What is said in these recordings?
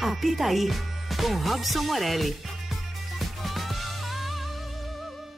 Apitaí, com Robson Morelli.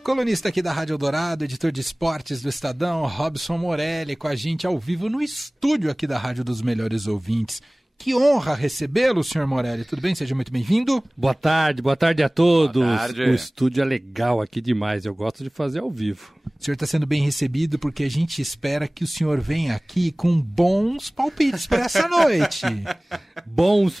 Colunista aqui da Rádio Dourado, editor de esportes do Estadão, Robson Morelli, com a gente ao vivo no estúdio aqui da Rádio dos Melhores Ouvintes. Que honra recebê-lo, senhor Morelli. Tudo bem? Seja muito bem-vindo. Boa tarde, boa tarde a todos. Boa tarde. O estúdio é legal aqui demais. Eu gosto de fazer ao vivo. O senhor está sendo bem recebido porque a gente espera que o senhor venha aqui com bons palpites para essa noite. Bons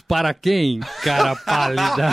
para quem, cara pálida?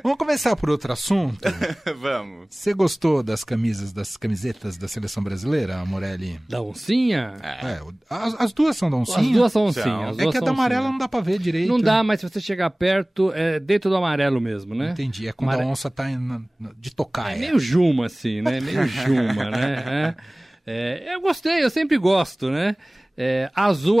Vamos começar por outro assunto. Vamos. Você gostou das camisas, das camisetas da seleção brasileira, Morelli? Da oncinha? É, as, as duas são da oncinha. As duas são oncinha. as É duas que a da amarela oncinha. não dá pra ver direito. Não dá, mas se você chegar perto, é dentro do amarelo mesmo, né? Entendi. É quando Amare- a onça tá em- de tocar. É meio Juma, assim, né? Meio Juma, né? É. É, eu gostei, eu sempre gosto, né? É, azul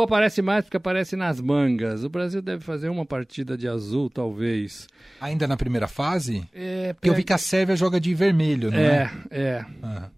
aparece mais porque aparece nas mangas. O Brasil deve fazer uma partida de azul, talvez. Ainda na primeira fase? É, Porque eu vi que a Sérvia joga de vermelho, não É, é? é. Ah.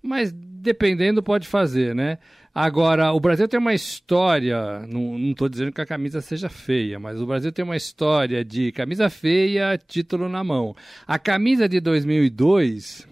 Mas dependendo, pode fazer, né? Agora, o Brasil tem uma história, não, tô dizendo que a camisa seja feia, mas o Brasil tem uma história de camisa feia, título na mão. A camisa de 2002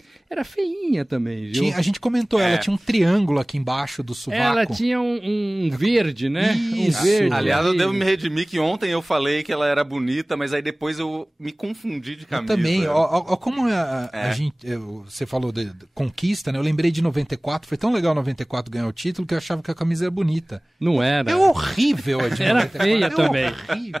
era feinha também, viu? Tinha- a gente comentou, ela É. tinha um triângulo aqui embaixo do sovaco. Ela tinha um, um verde, né? Isso. Um verde. Aliás, eu devo me redimir que ontem eu falei que ela era bonita, mas aí depois eu me confundi de Eu camisa. também, ó, ó, como a, É. gente, eu- você falou de, de conquista, né? Eu lembrei de 94, foi tão legal 94 ganhar o título que eu achava que a camisa era bonita. Não era. É horrível a de Era 94. feia é também. horrível.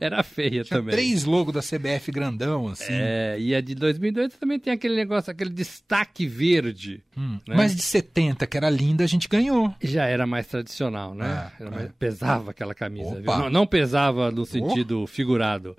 Era feia Tinha também. três logos da CBF grandão, assim. É, e a de 2002 também tem aquele negócio, aquele destaque verde. Hum. né? Mas de 70, que era linda, a gente ganhou. Já era mais tradicional, né? É, Era é. mais- Pesava aquela camisa. Não, não pesava no sentido figurado.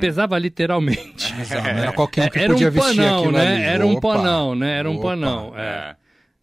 Pesava literalmente. Exato, não era qualquer um que Era um podia vestir panão, né? ali. Era um Opa, panão, né? Era um opa. panão. É. É.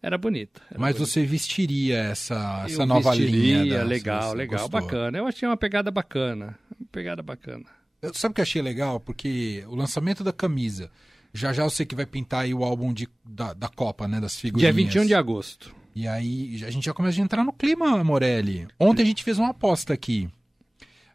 Era bonita. Mas bonita. você vestiria essa, essa Eu nova vestiria, linha. da legal, legal, gostou? bacana. Eu achei uma pegada bacana. Uma pegada bacana. Eu- sabe o que eu achei legal? Porque o lançamento da camisa, já já eu sei que vai pintar aí o álbum de, da, da Copa, né? Das figurinhas. Dia 21 de agosto. E aí a gente já começa a entrar no clima, Morelli. Ontem a gente fez uma aposta aqui.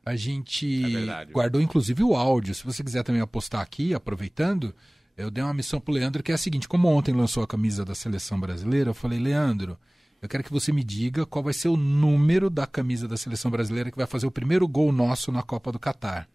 A gente É guardou inclusive o áudio. Se você quiser também apostar aqui, aproveitando, eu dei uma missão pro Leandro que é a seguinte: como ontem lançou a camisa da seleção brasileira, eu falei, Leandro, eu quero que você me diga qual vai ser o número da camisa da seleção brasileira que vai fazer o primeiro gol nosso na Copa do Catar.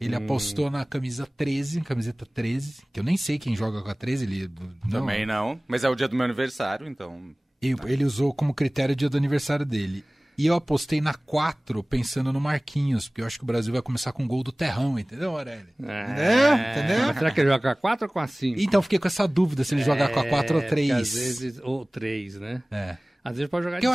Ele apostou na camisa 13, camiseta 13, que eu nem sei quem joga com a 13. Ele, não, Também não. Mas é o dia do meu aniversário, então. e ele usou como critério o dia do aniversário dele. E eu apostei na 4 pensando no Marquinhos, porque eu acho que o Brasil vai começar com o gol do Terrão, entendeu, Aurélio? Entendeu? Entendeu? Mas será que ele joga com a 4 ou com a 5? Então eu fiquei com essa dúvida se ele jogar com a 4 ou 3. Às vezes, ou 3, né? É. Às vezes pode jogar Porque eu de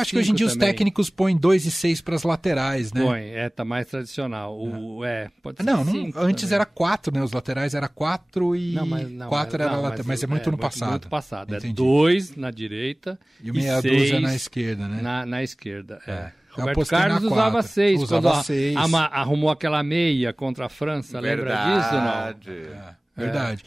acho que hoje em dia cinco os também. técnicos põem 2 e 6 para as laterais, né? Põe, é, tá mais tradicional. O, é, pode ser Não, não antes também. era 4, né? Os laterais era 4 e Não, mas, não, 4 mas- era não, lateral, mas, é muito no passado. Muito passado. É Entendi. dois na direita E meia seis dúzia na esquerda, né? na, na esquerda. É. É. Roberto Carlos usava seis Usava quando a- seis. ama- arrumou aquela meia contra a França. Lembra disso ou não? Verdade. É, verdade.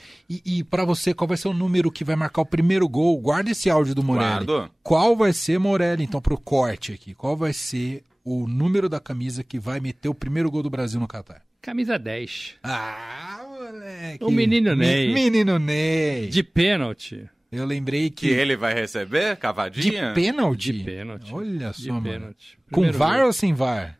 E, e para você, qual vai ser o número que vai marcar o primeiro gol? Guarda esse áudio do Morelli. Guardo. Qual vai ser, Morelli, então, pro corte aqui? Qual vai ser o número da camisa que vai meter o primeiro gol do Brasil no Catar? Camisa 10. Ah, moleque. O menino Me- Ney. Menino Ney. De pênalti. Eu lembrei Que que... ele vai receber? De Cavadinha? pênalti? De pênalti. Olha De só, mano. pênalti. Com VAR gol. ou sem VAR?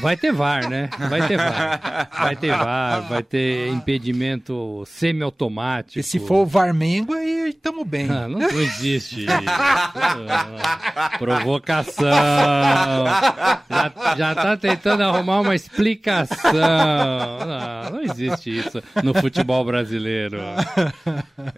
Vai ter VAR, né? Vai ter VAR. Vai ter VAR, vai ter impedimento semi-automático. E se for o Varmengo, aí tamo bem. Ah, não, não existe isso. Ah, Provocação. Já, já tá tentando arrumar uma explicação. Não, não existe isso no futebol brasileiro.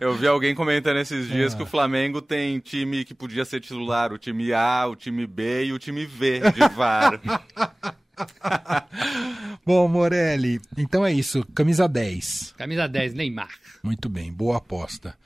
Eu vi alguém comentando esses dias Ah. que o Flamengo tem time que podia ser titular, o time A, o time B e o time V de VAR. Bom, Morelli, então é isso. Camisa 10. Camisa 10, Neymar. Muito bem, boa aposta.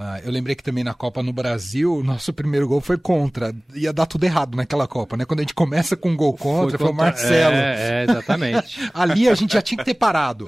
Ah, eu lembrei que também na Copa no Brasil, o nosso primeiro gol foi contra. Ia dar tudo errado naquela Copa, né? Quando a gente começa com um gol contra, foi, foi o Marcelo. É, é exatamente. Ali a gente já tinha que ter parado.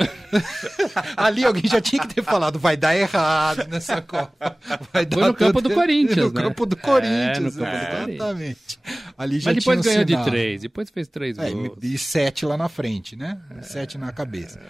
Ali alguém já tinha que ter falado, vai dar errado nessa Copa. Vai foi no campo do Corinthians, no né? Campo do Corinthians, é, no campo é. do Corinthians. Exatamente. Ali já Mas depois tinha um ganhou sinal. de três, depois fez três É, gols. e sete lá na frente, né? Sete na cabeça.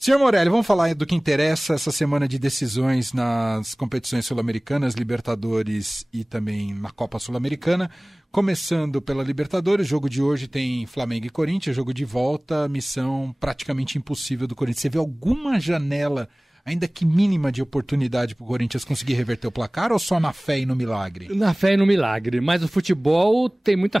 Senhor Morelli, vamos falar do que interessa essa semana de decisões nas competições sul-americanas, Libertadores e também na Copa Sul-Americana. Começando pela Libertadores, o jogo de hoje tem Flamengo e Corinthians, jogo de volta, missão praticamente impossível do Corinthians. Você vê alguma janela, ainda que mínima, de oportunidade para o Corinthians conseguir reverter o placar ou só na fé e no milagre? Na fé e no milagre, mas o futebol tem muita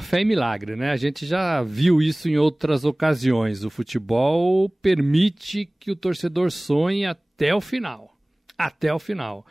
fé e milagre, né? A gente já viu isso em outras ocasiões. O futebol permite que o torcedor sonhe até o final. Até o final.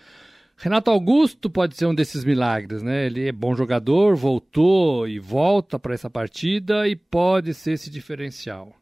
Renato Augusto pode ser um desses milagres, né? Ele é bom jogador, voltou e volta para essa partida e pode ser esse diferencial.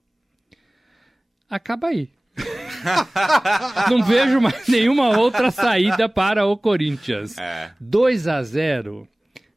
Acaba aí. Não vejo mais nenhuma outra saída para o Corinthians. É. 2 a 0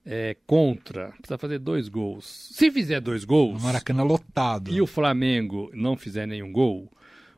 é, contra. Precisa fazer dois gols. Se fizer dois O gols Maracanã lotado. e o Flamengo não fizer nenhum gol,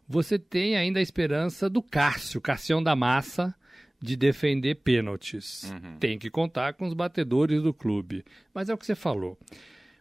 você tem ainda a esperança do Cássio, Cassião da Massa, de defender pênaltis. Tem que contar com os batedores do clube. Mas é o que você falou.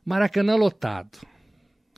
Maracanã lotado.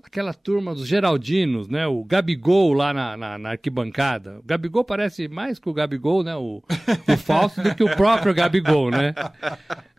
Aquela turma dos Geraldinos, né? O Gabigol lá na, na, na arquibancada. O Gabigol parece mais que o Gabigol, né? O, o falso do que o próprio Gabigol, né?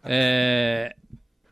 É,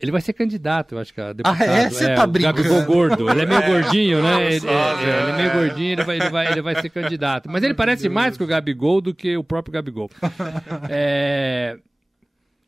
Ele vai ser candidato, eu acho que a deputado. é? Você tá o brincando? Gabigol gordo. Ele é meio gordinho, né? Ele, é, é, ele é meio gordinho, ele vai, ele, vai, ele vai ser candidato. Mas ele parece mais com o Gabigol do que o próprio Gabigol. É,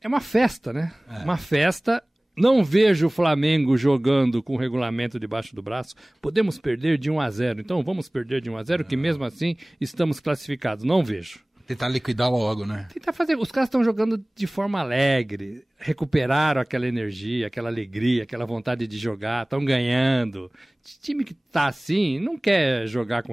é uma festa, né? Uma festa. Não vejo o Flamengo jogando com o regulamento debaixo do braço. Podemos perder de 1 a 0. Então vamos perder de 1 a 0, que mesmo assim estamos classificados. Não vejo. Tentar liquidar logo, né? Tentar fazer. Os caras estão jogando de forma alegre, recuperaram aquela energia, aquela alegria, aquela vontade de jogar, estão ganhando. Time que tá assim não quer jogar com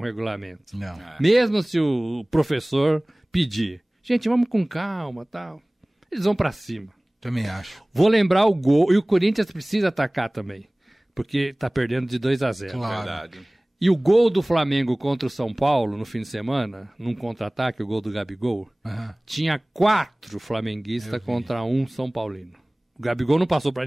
regulamento. Não. Mesmo se o professor pedir. Gente, vamos com calma, tal. Eles vão pra cima. Também acho. Vou lembrar o gol e o Corinthians precisa atacar também, porque tá perdendo de 2 a 0. Claro. Verdade. E o gol do Flamengo contra o São Paulo no fim de semana, num contra-ataque, o gol do Gabigol, Aham. tinha quatro flamenguistas contra um São Paulino. O Gabigol não passou pra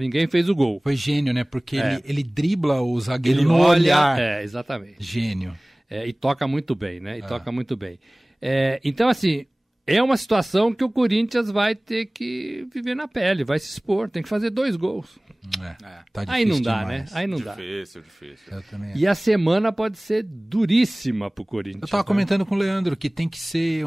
ninguém e fez o gol. Foi gênio, né? Porque É. ele, ele dribla o zagueiro Ele no olha, olhar. é, exatamente. Gênio. É, e toca muito bem, né? E toca muito bem. É, então, assim, é uma situação que o Corinthians vai ter que viver na pele, vai se expor, tem que fazer dois gols. É, É. Tá Aí não difícil dá, demais. né? Aí não dá. difícil, difícil. Também E a semana pode ser duríssima pro Corinthians. Eu tava né? comentando com o Leandro que tem que ser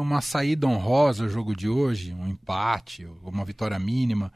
uma saída honrosa o jogo de hoje, um empate, ou uma vitória mínima,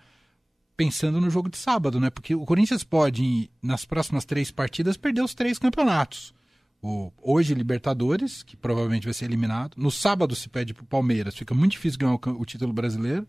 pensando no jogo de sábado, né? Porque o Corinthians pode, nas próximas três partidas, perder os três campeonatos. O, hoje, Libertadores, que provavelmente vai ser eliminado. No sábado se pede pro Palmeiras, fica muito difícil ganhar o, o título brasileiro.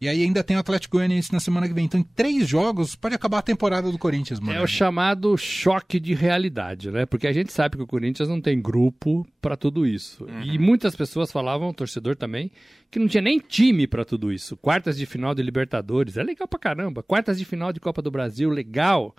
E aí ainda tem o Atlético Goianiense na semana que vem. Então, em três jogos, pode acabar a temporada do Corinthians, mano. É o chamado choque de realidade, né? Porque a gente sabe que o Corinthians não tem grupo para tudo isso. E muitas pessoas falavam, torcedor também, que não tinha nem time para tudo isso. Quartas de final de Libertadores, é legal pra caramba. Quartas de final de Copa do Brasil, legal.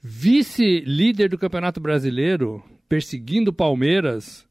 Vice-líder do Campeonato Brasileiro, perseguindo o Palmeiras.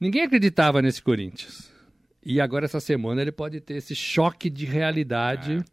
Ninguém acreditava nesse Corinthians. E agora, essa semana, ele pode ter esse choque de realidade.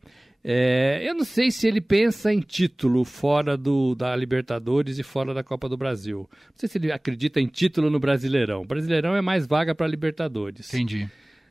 É, eu não sei se ele pensa em título fora do, da Libertadores e fora da Copa do Brasil. Não sei se ele acredita em título no Brasileirão. Brasileirão é mais vaga para Libertadores. Entendi.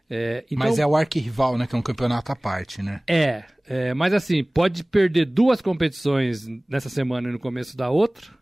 É, então, Mas é o arquirrival, né? Que é um campeonato à parte, né? é, é, mas assim, pode perder duas competições nessa semana e no começo da outra.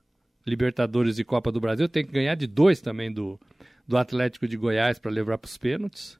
Libertadores e Copa do Brasil. Tem que ganhar de dois também do, do Atlético de Goiás para levar para os pênaltis.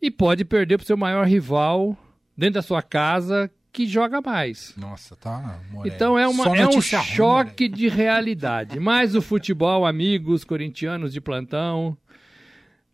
E pode perder para o seu maior rival dentro da sua casa que joga mais. Nossa, tá. Morelli. Então é, uma, é um notícia ruim, choque de realidade. Mas o futebol, amigos corintianos de plantão,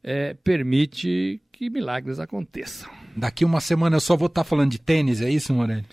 é, permite que milagres aconteçam. Daqui uma semana eu só vou estar falando de tênis, é isso, Morelli?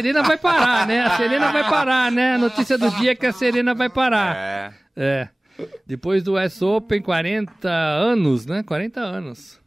A Serena vai parar, né? A Serena vai parar, né? A notícia do dia é que a Serena vai parar. É. É. Depois do US Open, 40 anos, né? 40 anos.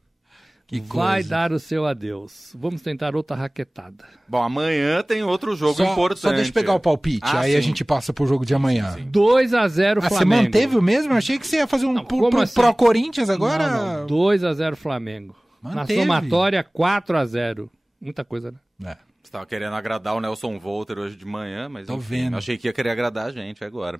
Que vai coisa. dar o seu adeus. Vamos tentar outra raquetada. Bom, amanhã tem outro jogo Só, importante. só deixa eu pegar o palpite, Ah, aí a sim. gente passa pro jogo de amanhã. 2 a 0 Ah, você Flamengo. manteve o mesmo? Eu achei que você ia fazer um Não, pro, pro, assim? pro Corinthians agora. Não, não. 2 a 0 Flamengo. Manteve. Na somatória 4 a 0. Muita coisa, né? É. Você tava querendo agradar o Nelson Volter hoje de manhã, mas Tô enfim, vendo. achei que ia querer agradar a gente agora.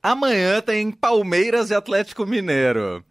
Amanhã tem Palmeiras e Atlético Mineiro.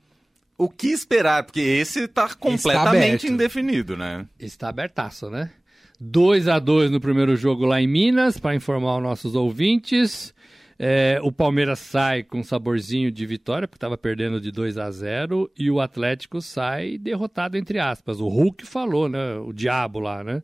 O que esperar? Porque esse tá completamente indefinido, né? Está abertaço, né? 2 a 2 no primeiro jogo lá em Minas, para informar os nossos ouvintes. É, o Palmeiras sai com um saborzinho de vitória, porque estava perdendo de 2 a 0 e o Atlético sai derrotado, entre aspas. O Hulk falou, né? O diabo lá, né?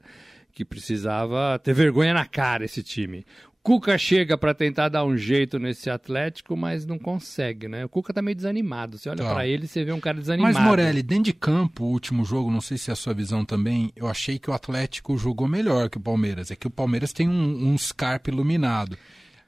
Que precisava ter vergonha na cara esse time. Cuca chega para tentar dar um jeito nesse Atlético, mas não consegue, né? O Cuca tá meio desanimado. Você olha Tá. para ele você vê um cara desanimado. Mas, Morelli, dentro de campo, o último jogo, não sei se é a sua visão também, eu achei que o Atlético jogou melhor que o Palmeiras. É que o Palmeiras tem um, um Scarpa iluminado.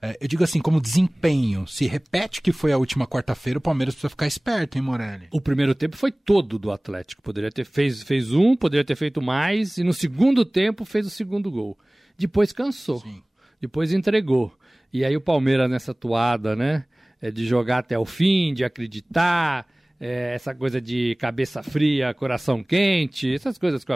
É, eu digo assim, como desempenho, se repete que foi a última quarta-feira, o Palmeiras precisa ficar esperto, hein, Morelli? O primeiro tempo foi todo do Atlético. Poderia ter fez, fez um, poderia ter feito mais, e no segundo tempo fez o segundo gol. Depois cansou. Sim. Depois entregou. E aí o Palmeiras nessa toada, né? é, de jogar até o fim, de acreditar, é, essa coisa de cabeça fria, coração quente, essas coisas que o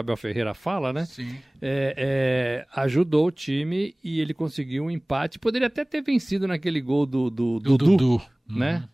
Abel Ferreira fala, né? Sim. é, é, ajudou o time e ele conseguiu um empate. Poderia até ter vencido naquele gol do, do, Do Dudu, Dudu. né?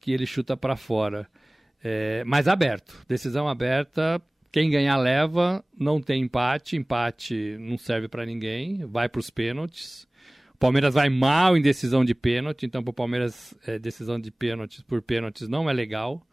Que ele chuta para fora. É, mas aberto, decisão aberta. Quem ganhar leva, não tem empate. Empate não serve para ninguém, vai para os pênaltis. O Palmeiras vai mal em decisão de pênalti, então para o Palmeiras é, decisão de pênaltis por pênaltis não é legal.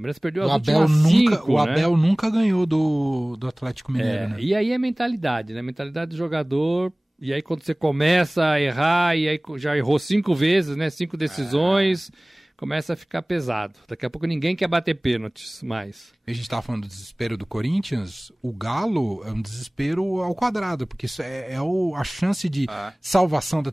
O Palmeiras perdeu O as Abel, nunca, cinco, o né? Abel nunca ganhou do, do Atlético Mineiro, É, né? E aí é mentalidade, né? Mentalidade do jogador. E aí quando você começa a errar, e aí já errou cinco vezes, né? Cinco decisões, começa a ficar pesado. Daqui a pouco ninguém quer bater pênaltis mais. A gente estava falando do desespero do Corinthians. O Galo é um desespero ao quadrado, porque isso é, é o- a chance de Ah. salvação da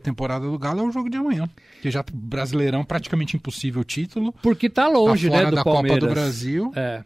temporada do Galo é o jogo de amanhã. Que já Brasileirão praticamente impossível o título. Porque tá longe, tá fora né, do da Palmeiras. Copa do Brasil. É.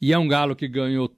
E é um galo que ganhou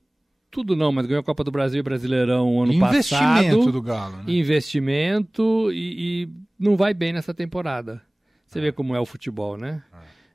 tudo não, mas ganhou a Copa do Brasil e Brasileirão ano Investimento passado. do Galo, né? investimento e, e não vai bem nessa temporada. Você vê como é o futebol, né?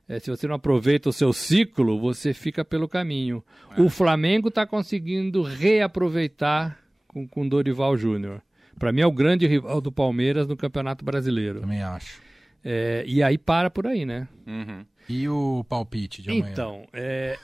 É, se você não aproveita o seu ciclo, você fica pelo caminho. O Flamengo está conseguindo reaproveitar com, com Dorival Júnior. Para mim é o grande rival do Palmeiras no Campeonato Brasileiro. Também acho. É, e aí para por aí, né? Uhum. E o palpite de amanhã? Então, é,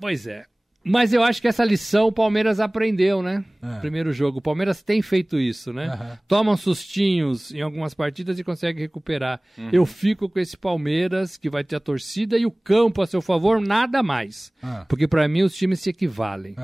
pois é. Mas eu acho que essa lição o Palmeiras aprendeu, né? É. Primeiro jogo. O Palmeiras tem feito isso, né? Aham. Toma sustinhos em algumas partidas e consegue recuperar. Eu fico com esse Palmeiras que vai ter a torcida e o campo a seu favor, nada mais. Ah, Porque pra mim os times se equivalem.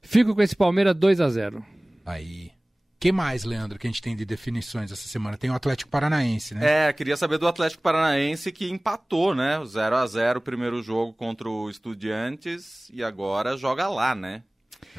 Fico com esse Palmeiras 2 a 0 Aí. Que mais, Leandro, que a gente tem de definições essa semana? Tem o Atlético Paranaense, né? É, queria saber do Atlético Paranaense que empatou, né? O 0 a 0 o primeiro jogo contra o Estudiantes e agora joga lá, né?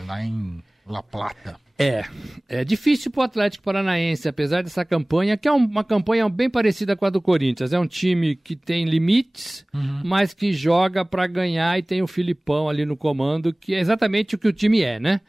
Lá em La Plata. É, é difícil pro Atlético Paranaense, apesar dessa campanha, que é um- uma campanha bem parecida com a do Corinthians. É um time que tem limites, mas que joga pra ganhar e tem o Filipão ali no comando, que é exatamente o que o time é, né?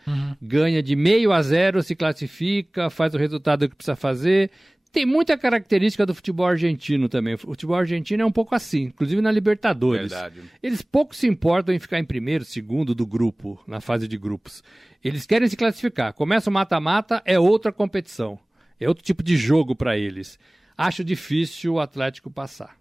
Ganha de meio a zero, se classifica, faz o resultado que precisa fazer. Tem muita característica do futebol argentino também. O futebol argentino é um pouco assim, inclusive na Libertadores. Verdade. Eles pouco se importam em ficar em primeiro, segundo do grupo, na fase de grupos. Eles querem se classificar. Começa o mata-mata, é outra competição. É outro tipo de jogo para eles. Acho difícil o Atlético passar.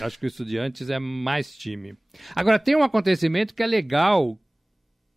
Acho que o Estudiantes é mais time. Agora, tem um acontecimento que é legal,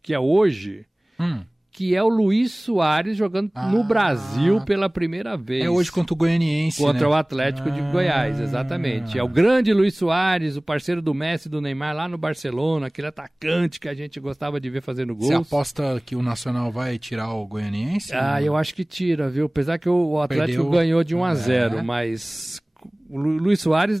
que é hoje, Hum. Que é o Luiz Soares jogando Ah. no Brasil pela primeira vez. É hoje contra o Goianiense, Contra né? o Atlético de Ah. Goiás, exatamente. É o grande Luiz Soares, o parceiro do Messi e do Neymar lá no Barcelona, aquele atacante que a gente gostava de ver fazendo gols. Você aposta que o Nacional vai tirar o Goianiense? Ah, eu acho que tira, viu? Apesar que o Atlético Perdeu. ganhou de 1 a É. 0, mas o Lu- Luiz Soares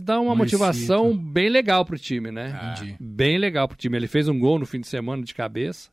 dá uma Luizito. motivação bem legal pro time, né? Entendi. Bem legal pro time. Ele fez um gol no fim de semana de cabeça.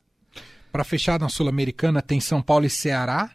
Pra fechar na Sul-Americana, tem São Paulo e Ceará.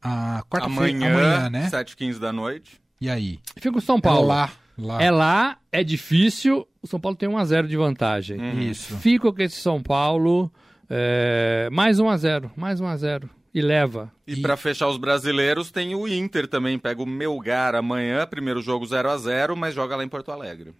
A quarta-feira, Amanhã, amanhã, né? 7h15 da noite. E aí? Fica com o São Paulo. É lá. lá. É lá, é difícil. O São Paulo tem 1 a 0 de vantagem. Isso. Fico com esse São Paulo É, mais 1 a 0 mais 1 a 0 E leva. E, pra fechar os brasileiros, tem o Inter também. Pega o Melgar amanhã, primeiro jogo 0 a 0 mas joga lá em Porto Alegre.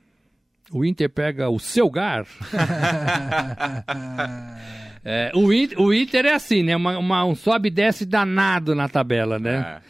O Inter pega o Selgar. É, o, Inter, o Inter é assim, né? Uma, uma- um sobe e desce danado na tabela, né?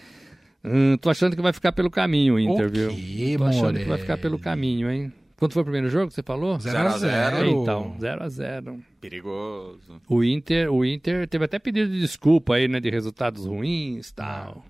É. Hum, tô achando que vai ficar pelo caminho o Inter, O viu? quê, Tô achando Morelli? que vai ficar pelo caminho, hein? Quanto foi o primeiro jogo que você falou? Zero a zero. zero. Então, 0 a 0 Perigoso. O Inter, o Inter teve até pedido de desculpa aí, né? De resultados ruins e tal.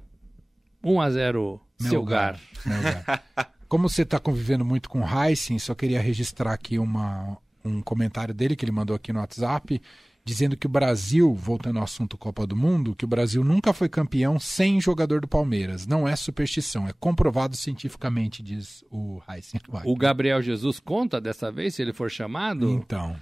1 a 0 Selgar. Melgar. Como você está convivendo muito com o Heisen, só queria registrar aqui uma, um comentário dele que ele mandou aqui no WhatsApp, dizendo que o Brasil, voltando ao assunto Copa do Mundo, que o Brasil nunca foi campeão sem jogador do Palmeiras. Não é superstição, é comprovado cientificamente, diz o Heisen. O Gabriel Jesus conta dessa vez, se ele for chamado? Então,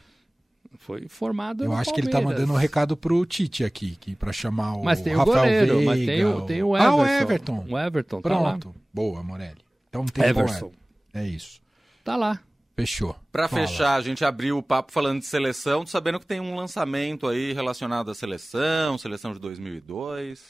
Foi formado eu acho que ele está mandando um recado pro Tite aqui, que para chamar o Mas tem o Rafael goleiro, Veiga, mas tem o, tem o Ah, Everton. o Everton. O Everton, tá. Pronto. Boa, Morelli. Então tem Everson. É isso. Tá lá. Fechou. Pra Fala. fechar, a gente abriu o papo falando de seleção, sabendo que tem um lançamento aí relacionado à seleção, seleção de 2002.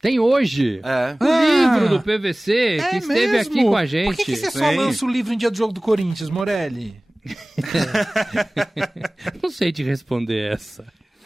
Tem hoje É. o Ah, livro do PVC que É esteve mesmo? aqui com a gente. Por que, que você só Sim. lança o livro em dia do jogo do Corinthians, Morelli? Não sei te responder essa.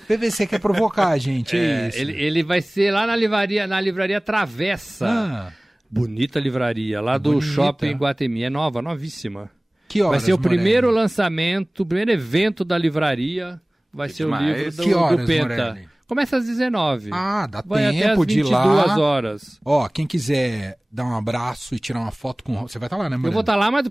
PVC quer provocar a gente, é, É, isso. ele, ele vai ser lá na livraria, na livraria Travessa. Ah, Bonita livraria, lá do Bonita. Shopping Guatemi. É nova, novíssima. Que horas, vai ser o Morelli? primeiro lançamento, o primeiro evento da livraria. Vai Que ser demais. o livro do, Que do horas, Penta. Morelli? Começa às 19. Ah, dá vai até às tempo de ir 22 lá. horas. Ó, quem quiser dar um abraço e tirar uma foto com... Você vai estar lá, né, Morelli? Eu vou estar lá, mas o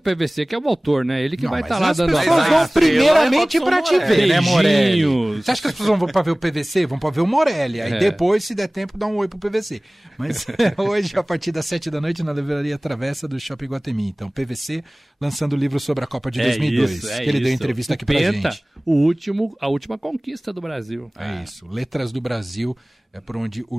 PVC, que é o autor, né? Ele que Não, vai estar lá as dando pessoas abraço. vão A estrela primeiramente é pra te ver, né, Morelli? Beijinhos. Você acha que as pessoas vão pra ver o PVC? Vão pra ver o Morelli. Aí É. depois, se der tempo, dá um oi pro PVC. Mas hoje, a partir das 7 da noite, na livraria Travessa do Shopping Guatemi. Então, PVC lançando o livro sobre a Copa de 2002. É isso, é que ele deu isso. entrevista O aqui pra Penta, gente. O último, a última conquista do Brasil. É isso. Letras do Brasil é por onde o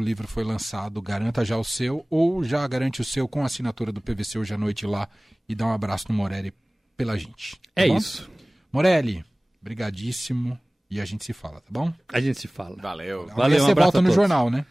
livro foi lançado. Garanta já o seu ou já garante o seu com a assinatura do PVC hoje à noite lá e dá um abraço no Morelli pela gente. tá É bom? isso. Morelli, brigadíssimo e a gente se fala, tá bom? A gente se fala. Valeu. Valeu, um você abraço volta no todos. jornal, né?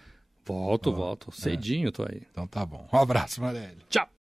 Volto, volto. Cedinho tô aí. Então tá bom. Um abraço, Morelli. Tchau.